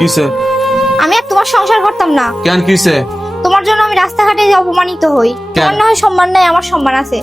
কিসে? আমি আর তোমার সংসার করতাম না। কেন কিসে? তোমার জন্য আমি রাস্তাঘাটে অপমানিত হই। তোমার না হয় সম্মান নাই আমার সম্মান আছে।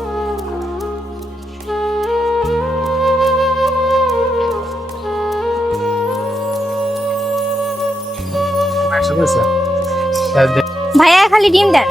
ভাইয়া খালি ডিম দেন।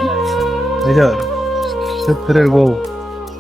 সত্তরের বউ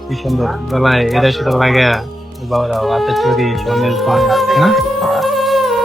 কি সুন্দর। গলায় এটা সেটা লাগে বাবারা হাতে চুরি ফোন না?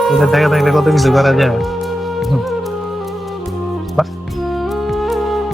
তোদের দেখা থাকলে কত কিছু করা যায়?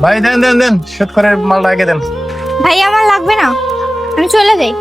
ভাই দেন দেন দেন সত্তরের মালটা আগে দেন। ভাইয়া আমার লাগবে না। আমি চলে যাই।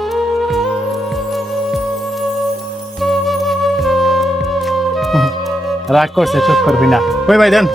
রাগ করছে চোখ করবি না। কই ভাই দেন।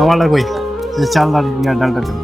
আমারটা কই চাল ডাল ডালটা দেন।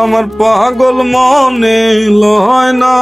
আমার পাগল মনে লয় না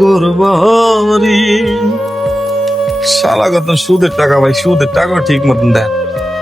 গোরবারি। শালা কত সুদের টাকা ভাই, সুদের টাকা ঠিক মতন দেন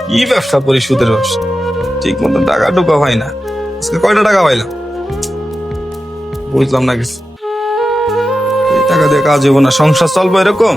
কি ব্যবসা করি সুদের ব্যবসা? ঠিক মতন টাকা ঢোকা হয় না। আজকে কয়টা টাকা পাইলাম? বুঝলাম না কিছু। টাকা দিয়ে কাজ হব না, সংসার চলবো এরকম?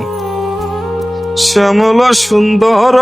শ্যামলা সুন্দর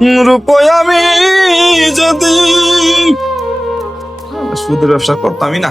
রূপই আমি যদি সুদের ব্যবসা করতামই না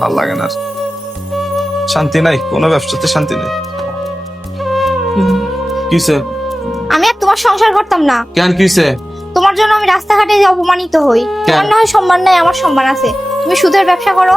ভালো লাগে না শান্তি নাই কোনো ব্যবসাতে শান্তি নেই। কিসে আমি আর তোমার সংসার করতাম না। কেন কিসে তোমার জন্য আমি রাস্তাঘাটে অপমানিত হই তোমার না হয় সম্মান নাই আমার সম্মান আছে। তুমি সুদের ব্যবসা করো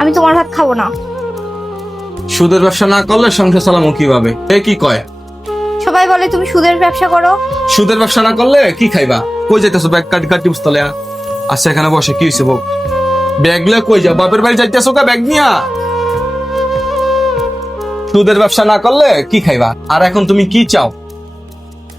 আমি তোমার ভাত খাব না। সুদের ব্যবসা না করলে সংসার চালামো কীভাবে? এ কি কয়? সবাই বলে তুমি সুদের ব্যবসা করো। সুদের ব্যবসা না করলে কি খাইবা? কই যাইতেছো? ব্যাগ কাটি কাটি বুঝতলে আচ্ছা এখানে বসে কি হয়েছে বউ? ব্যাগ লয়ে কই যা বাপের বাড়ি যাইতেছো কা ব্যাগ নিয়া? সুদের ব্যবসা না করলে কি খাইবা? আর এখন তুমি কি চাও?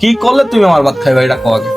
কি করলে তুমি আমার ভাত খাইবা? এটা কও আগে।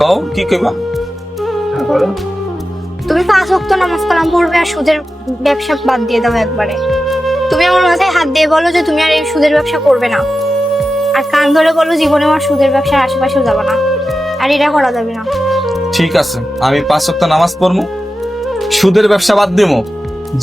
কও কি কইবা? তুমি পাঁচ ওয়াক্ত নামাজ কালাম পড়বে আর সুদের ব্যবসা বাদ দিয়ে দাও একবারে। তুমি আমার মাথায় হাত দিয়ে বলো যে তুমি আর এই সুদের ব্যবসা করবে না। আর কান ধরে বলো জীবনে আমার সুদের ব্যবসার আশেপাশেও যাবে না। আর এটা করা যাবে না। ঠিক আছে আমি পাঁচ সপ্তাহ নামাজ পড়মু সুদের ব্যবসা বাদ দেবো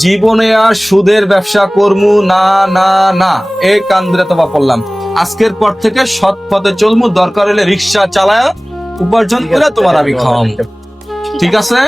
জীবনে আর সুদের ব্যবসা করমু না না না এই কান্দরে তোমা পড়লাম আজকের পর থেকে সৎ পথে চলমু দরকার হলে রিক্সা চালায়া উপার্জন করে তোমার আমি খাওয়ামু। ঠিক আছে?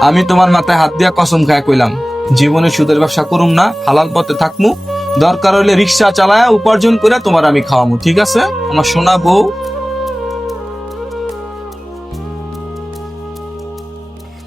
আমি তোমার মাথায় হাত দিয়া কসম খায় কইলাম। জীবনে সুদের ব্যবসা করুম না, হালাল পথে থাকমু। দরকার হলে রিক্সা চালায় উপার্জন করে তোমার আমি খাওয়ামু, ঠিক আছে? আমার সোনা বউ।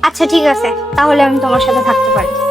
আচ্ছা ঠিক আছে। তাহলে আমি তোমার সাথে থাকতে পারি।